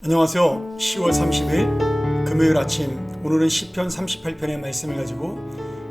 안녕하세요. 10월 30일 금요일 아침 오늘은 시편 38편의 말씀을 가지고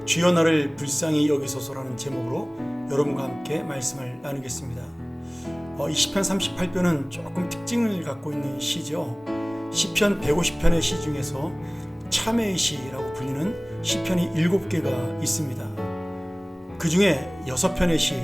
주여 나를 불쌍히 여기소서라는 제목으로 여러분과 함께 말씀을 나누겠습니다. 어, 이 시편 38편은 조금 특징을 갖고 있는 시죠. 시편 150편의 시 중에서 참회의 시라고 불리는 시편이 7개가 있습니다. 그 중에 6편의 시,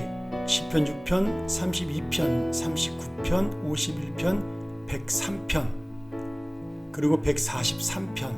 시편 6편, 32편, 39편, 51편, 103편 그리고 143편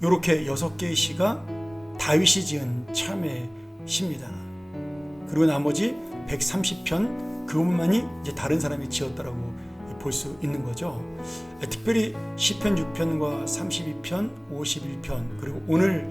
이렇게 여섯 개의 시가 다윗이 지은 참의 시입니다. 그리고 나머지 130편 그것만이 이제 다른 사람이 지었다라고 볼 수 있는 거죠. 특별히 시편 6편과 32편, 51편 그리고 오늘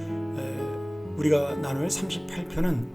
우리가 나눌 38편은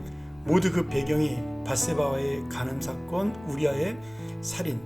모두 그 배경이 바세바와의 간음 사건, 우리아의 살인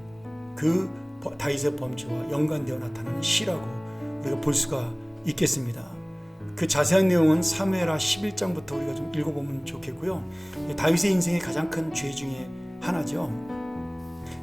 그 다윗의 범죄와 연관되어 나타나는 시라고 우리가 볼 수가 있겠습니다. 그 자세한 내용은 사무엘하 11장부터 우리가 좀 읽어보면 좋겠고요. 다윗의 인생의 가장 큰 죄 중에 하나죠.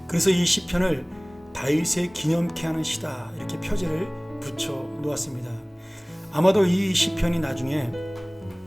그래서 이 시편을 다윗의 기념케 하는 시다 이렇게 표제를 붙여 놓았습니다. 아마도 이 시편이 나중에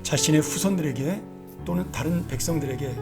자신의 후손들에게 또는 다른 백성들에게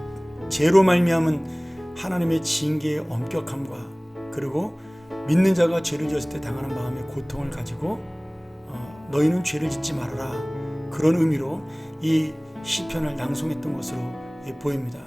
죄로 말미암은 하나님의 징계의 엄격함과 그리고 믿는 자가 죄를 지었을 때 당하는 마음의 고통을 가지고 어, 너희는 죄를 짓지 말아라 그런 의미로 이 시편을 낭송했던 것으로 예, 보입니다.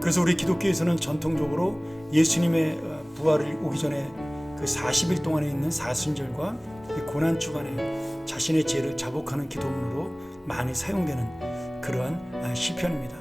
그래서 우리 기독교에서는 전통적으로 예수님의 어, 부활을 오기 전에 그 40일 동안에 있는 사순절과 고난 주간에 자신의 죄를 자복하는 기도문으로 많이 사용되는 그러한 아, 시편입니다.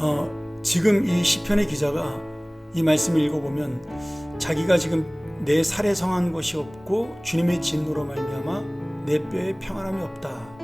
어, 지금 이 시편의 기자가 이 말씀을 읽어보면 자기가 지금 내 살에 성한 것이 없고 주님의 진노로 말미암아 내 뼈에 평안함이 없다.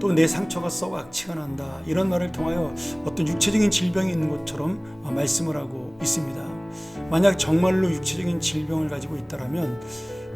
또 내 상처가 썩어 악취가 난다. 이런 말을 통하여 어떤 육체적인 질병이 있는 것처럼 말씀을 하고 있습니다. 만약 정말로 육체적인 질병을 가지고 있다라면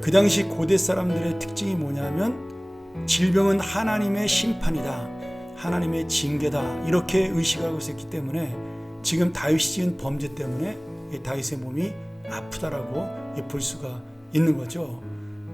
그 당시 고대 사람들의 특징이 뭐냐면 질병은 하나님의 심판이다. 하나님의 징계다. 이렇게 의식하고 있었기 때문에 지금 다윗이 지은 범죄 때문에 다윗의 몸이 아프다라고 볼 수가 있는 거죠.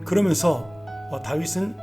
그러면서 어, 다윗은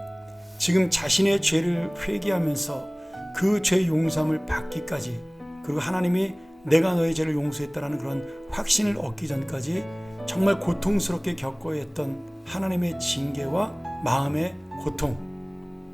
지금 자신의 죄를 회개하면서 그 죄 용서함을 받기까지 그리고 하나님이 내가 너의 죄를 용서했다라는 그런 확신을 얻기 전까지 정말 고통스럽게 겪어야 했던 하나님의 징계와 마음의 고통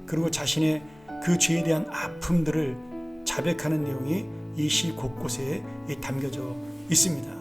그리고 자신의 그 죄에 대한 아픔들을 자백하는 내용이 이 시 곳곳에 담겨져 있습니다.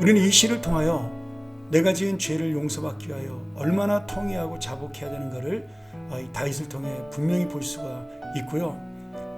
우리는 이 시를 통하여 내가 지은 죄를 용서받기 위하여 얼마나 통회하고 자복해야 되는가를 어, 다윗을 통해 분명히 볼 수가 있고요.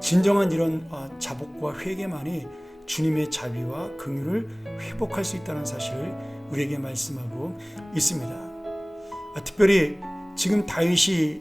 진정한 이런 어, 자복과 회개만이 주님의 자비와 긍휼을 회복할 수 있다는 사실을 우리에게 말씀하고 있습니다. 아, 특별히 지금 다윗이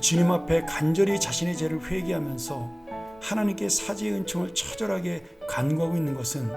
주님 앞에 간절히 자신의 죄를 회개하면서 하나님께 사죄의 은총을 처절하게 간구하고 있는 것은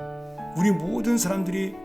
우리 모든 사람들이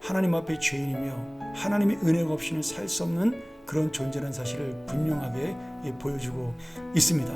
하나님 앞에 죄인이며 하나님의 은혜가 없이는 살 수 없는 그런 존재라는 사실을 분명하게 보여주고 있습니다.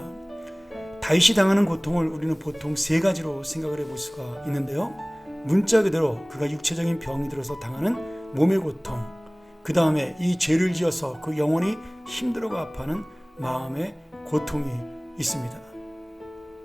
다윗이 당하는 고통을 우리는 보통 세 가지로 생각을 해볼 수가 있는데요. 문자 그대로 그가 육체적인 병이 들어서 당하는 몸의 고통, 그 다음에 이 죄를 지어서 그 영혼이 힘들어가 아파하는 마음의 고통이 있습니다.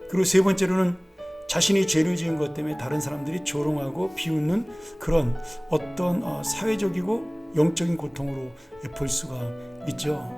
그리고 세 번째로는 자신이 죄를 지은 것 때문에 다른 사람들이 조롱하고 비웃는 그런 어떤 어, 사회적이고 영적인 고통으로 볼 수가 있죠.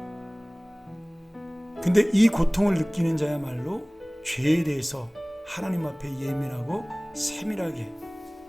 근데 이 고통을 느끼는 자야말로 죄에 대해서 하나님 앞에 예민하고 세밀하게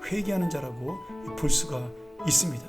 회개하는 자라고 볼 수가 있습니다.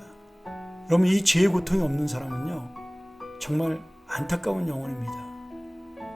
그러면 이 죄의 고통이 없는 사람은요, 정말 안타까운 영혼입니다.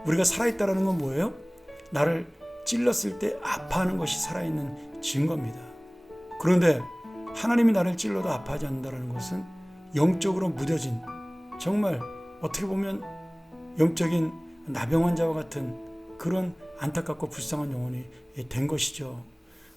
우리가 살아있다는 건 뭐예요? 나를 찔렀을 때 아파하는 것이 살아있는 증거입니다. 그런데 하나님이 나를 찔러도 아파하지 않는다는 것은 영적으로 무뎌진 정말 어떻게 보면 영적인 나병 환자와 같은 그런 안타깝고 불쌍한 영혼이 된 것이죠.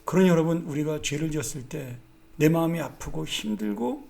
그러니 여러분 우리가 죄를 지었을 때 내 마음이 아프고 힘들고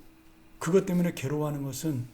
그것 때문에 괴로워하는 것은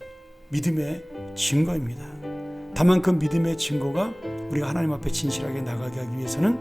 믿음의 증거입니다. 다만 그 믿음의 증거가 우리가 하나님 앞에 진실하게 나가게 하기 위해서는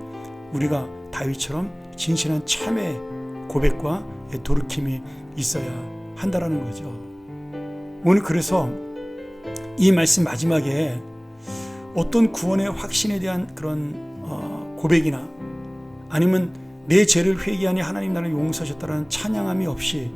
우리가 다윗처럼 진실한 참회 고백과 돌이킴이 있어야 한다라는 거죠. 오늘 그래서 이 말씀 마지막에 어떤 구원의 확신에 대한 그런 어, 고백이나 아니면 내 죄를 회개하니 하나님 나를 용서하셨다라는 찬양함이 없이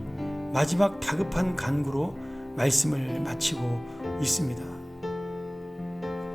마지막 다급한 간구로 말씀을 마치고 있습니다.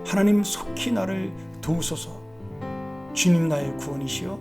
하나님 속히 나를 도우소서. 주님 나의 구원이시여.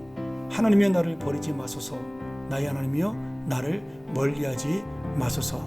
하나님이여 나를 버리지 마소서. 나의 하나님이여 나를 멀리하지 마소서.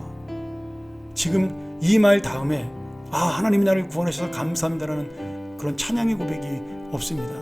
지금 이 말 다음에 아 하나님이 나를 구원하셔서 감사합니다라는 그런 찬양의 고백이 없습니다.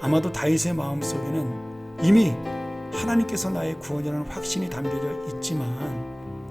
아마도 다윗의 마음 속에는 이미 하나님께서 나의 구원이라는 확신이 담겨져 있지만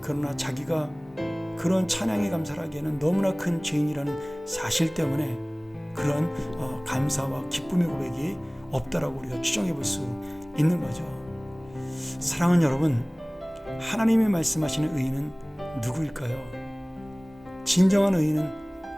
그러나 자기가 그런 찬양의 감사를 하기에는 너무나 큰 죄인이라는 사실 때문에 그런 어, 감사와 기쁨의 고백이 없다라고 우리가 추정해 볼 수 있는 거죠. 사랑하는 여러분, 하나님이 말씀하시는 의인은 누구일까요? 진정한 의인은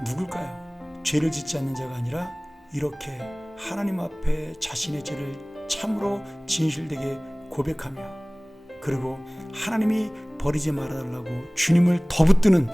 누굴까요? 죄를 짓지 않는 자가 아니라 이렇게 하나님 앞에 자신의 죄를 참으로 진실되게 고백하며 그리고 하나님이 버리지 말아달라고 주님을 더 붙드는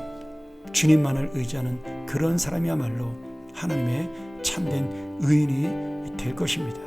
주님만을 의지하는 그런 사람이야말로 하나님의 참된 의인이 될 것입니다.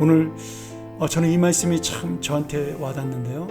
오늘 어, 저는 이 말씀이 참 저한테 와닿는데요.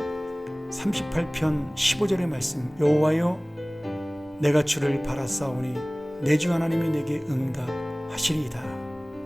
38편 15절의 말씀 여호와여 내가 주를 바라싸우니 내 주 하나님이 내게 응답하시리이다.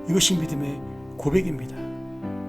이것이 믿음의 고백입니다.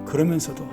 그러면서도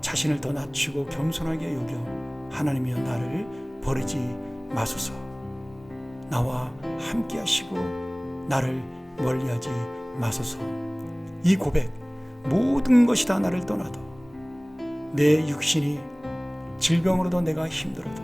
자신을 더 낮추고 겸손하게 여겨 하나님이여 나를 버리지 마소서. 나와 함께 하시고 나를 멀리하지 마소서. 이 고백 모든 것이 다 나를 떠나도 내 육신이 질병으로도 내가 힘들어도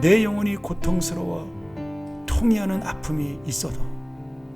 내 영혼이 고통스러워 통이하는 아픔이 있어도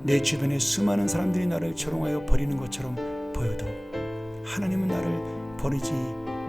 내 주변에 수많은 사람들이 나를 조롱하여 버리는 것처럼 보여도 하나님은 나를 버리지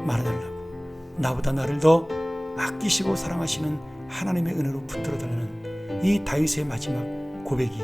말아달라고 나보다 나를 더 아끼시고 사랑하시는 하나님의 은혜로 붙들어 달라는 이 다윗의 마지막 고백이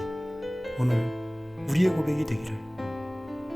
오늘 우리의 고백이 되기를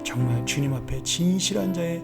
정말 주님 앞에 진실한 자의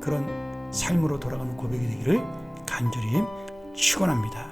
그런 삶으로 돌아가는 고백이 되기를 간절히 축원합니다.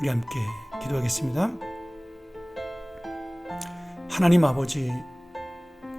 우리 함께 기도하겠습니다. 하나님 아버지,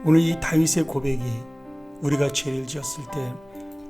오늘 이 다윗의 고백이 우리가 죄를 지었을 때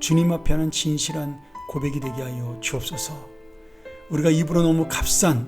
주님 앞에 하는 진실한 고백이 되게 하여 주옵소서. 우리가 입으로 너무 값싼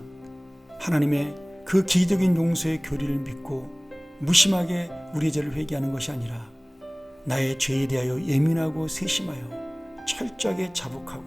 하나님의 그 기적인 용서의 교리를 믿고 무심하게 우리의 죄를 회개하는 것이 아니라 나의 죄에 대하여 예민하고 세심하여 철저하게 자복하고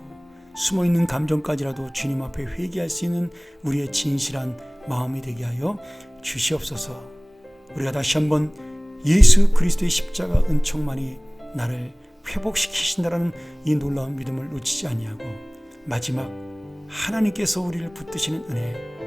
숨어 있는 감정까지라도 주님 앞에 회개할 수 있는 우리의 진실한 마음이 되게 하여 주시옵소서. 우리가 다시 한번 예수 그리스도의 십자가 은총만이 나를 회복시키신다라는 이 놀라운 믿음을 놓치지 아니하고 마지막 하나님께서 우리를 붙드시는 은혜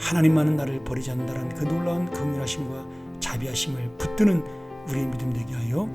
하나님만은 나를 버리지 않는다는 그 놀라운 긍휼하심과 자비하심을 붙드는 우리의 믿음 되게 하여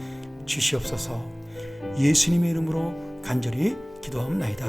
주시옵소서. 예수님의 이름으로 간절히 기도합나이다.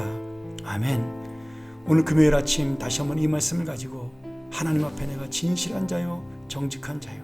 아멘. 오늘 금요일 아침 다시 한번 이 말씀을 가지고 하나님 앞에 내가 진실한 자요 정직한 자요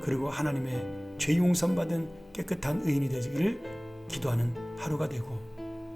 그리고 하나님의 죄 용서받은 깨끗한 의인이 되기를 기도하는 하루가 되고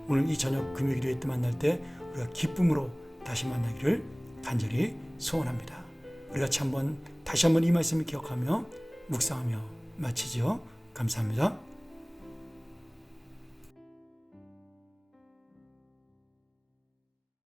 오늘 이 저녁 금요일에 또 만날 때 우리가 기쁨으로 다시 만나기를 간절히 소원합니다. 우리 같이 한번 다시 한번 이 말씀을 기억하며 묵상하며 마치죠. 감사합니다.